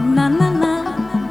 না না না,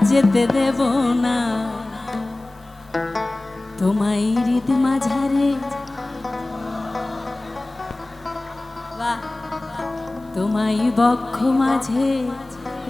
যেতে দেব না। তোমায় হৃদ মাঝারে। তোমায় বক্ষ মাঝে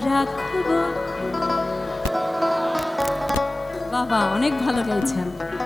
রাখব। বাবা অনেক ভালো গাইছেন।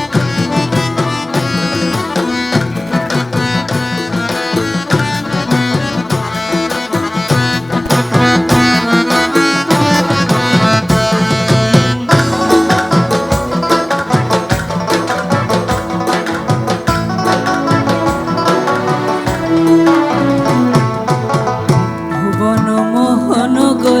মোহন গো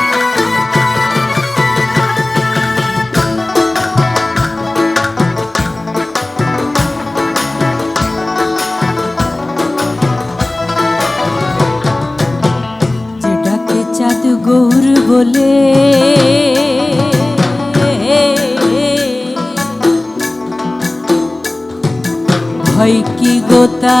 হয় কি গোতা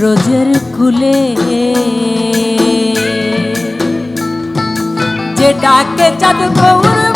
রোজের খুলে যে ডাকে চাঁদ গৌর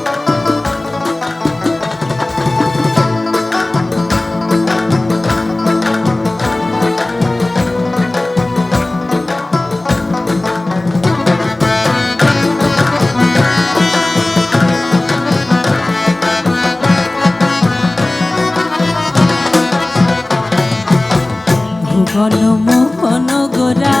ঘনমোহন গোরা।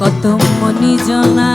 কত মনিজনা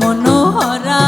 মনোহরা।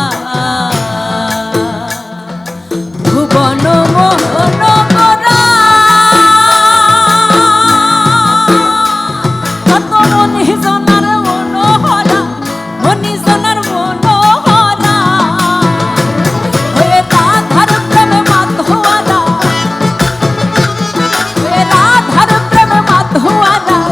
ভুবন মোহন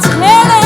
ছেড়ে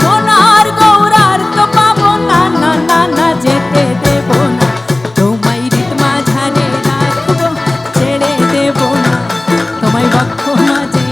সোনার গৌরার না না না যেতে ছেড়ে মাঝে তোমায় মাঝে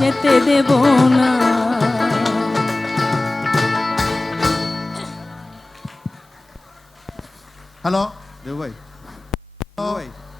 যেতে হ্যালো দেবু ভাই দেবু ভাই